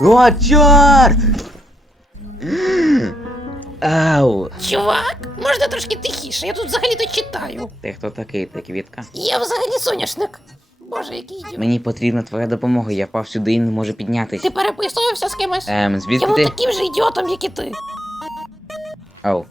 О, чорт! Ау! Чувак, можна трошки тихіше, я тут взагалі-то читаю. Ти хто такий, ти квітка? Я взагалі соняшник. Боже, який ідіот. Мені потрібна твоя допомога, я впав сюди і не можу піднятись. Ти переписувався з кимось? Ем, Я звідки був ти? таким же ідіотом, як і ти. Ау.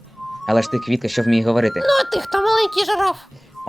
Але ж ти квітка, що вміє говорити. Ну а ти хто маленький жираф?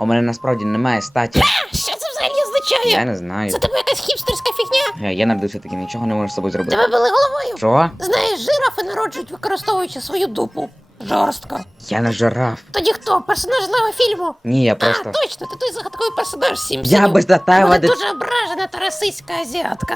У мене насправді немає статі. Що це взагалі означає? Я не знаю. Це тебе якась хіпстерська фігня? Е, Я народився таким, нічого не можу з собою зробити. Тебе били головою? Що? Знаєш, жирафи народжують, використовуючи свою дупу. Жорстко. Я не жираф. Тоді хто? Персонаж злого фільму? Ні, я А, точно, ти той загадковий персонаж Сімпсонів. Я без Вона дит... дуже ображена та расистська азіатка.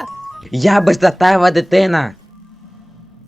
Я бездатаєва дитина.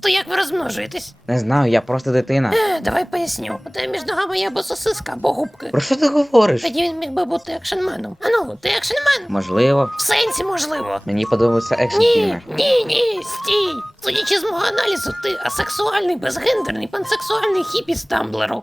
То як ви розмножуєтесь? Не знаю, я просто дитина. Е, давай поясню. У тебе між ногами є або сосиска, або губки. Про що ти говориш? Тоді він міг би бути екшенменом. Ану, ти екшенмен? Можливо. В сенсі можливо. Мені подобаються екшн Ні, фільми. ні, ні, стій. Судячи з мого аналізу, ти асексуальний, безгендерний, пансексуальний хіпі з Тамблеру.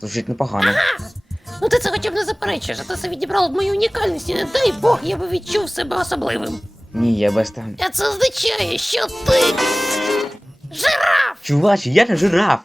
Звучить непогано. Ну ти це хоча б не заперечуєш, а то це відібрало б мою унікальність, і не дай Бог, я би відчув себе особливим. Ні, я без там. А це означає, що ти. Жираф! Чувач, я не жираф.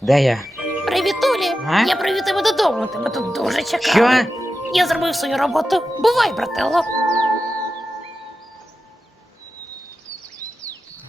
Де я? Привітулі! А? Я привів тебе додому, тебе тут дуже чекали. Що? Я зробив свою роботу. Бувай, брателло.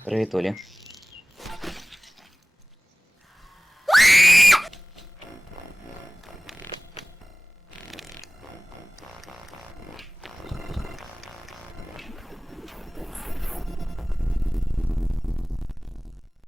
Привіт, Олі.